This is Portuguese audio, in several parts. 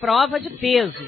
prova de peso.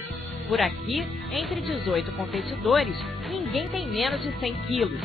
Por aqui, entre 18 competidores, ninguém tem menos de 100 quilos.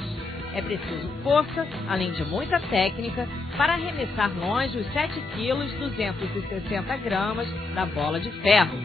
É preciso força, além de muita técnica, para arremessar longe os 7 quilos 260 gramas da bola de ferro.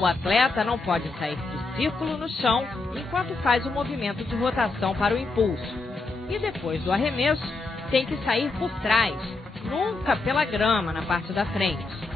O atleta não pode sair do círculo no chão enquanto faz o movimento de rotação para o impulso. E depois do arremesso, tem que sair por trás, nunca pela grama na parte da frente.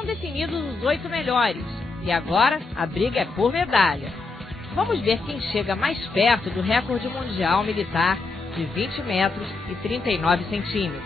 São definidos os oito melhores e agora a briga é por medalha. Vamos ver quem chega mais perto do recorde mundial militar de 20 metros e 39 centímetros.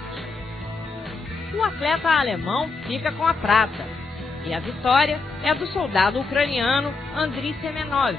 O atleta alemão fica com a prata e a vitória é do soldado ucraniano Andriy Semenov,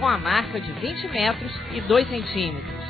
com a marca de 20 metros e 2 centímetros.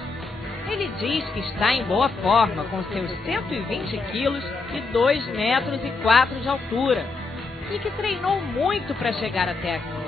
Ele diz que está em boa forma com seus 120 quilos e 2 metros e 4 de altura e que treinou muito para chegar até aqui.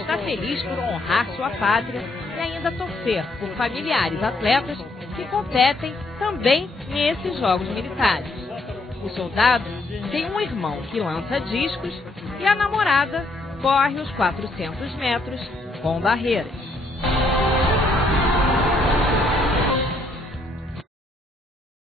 Está feliz por honrar sua pátria e ainda torcer por familiares atletas que competem também nesses jogos militares. O soldado tem um irmão que lança discos e a namorada corre os 400 metros com barreiras.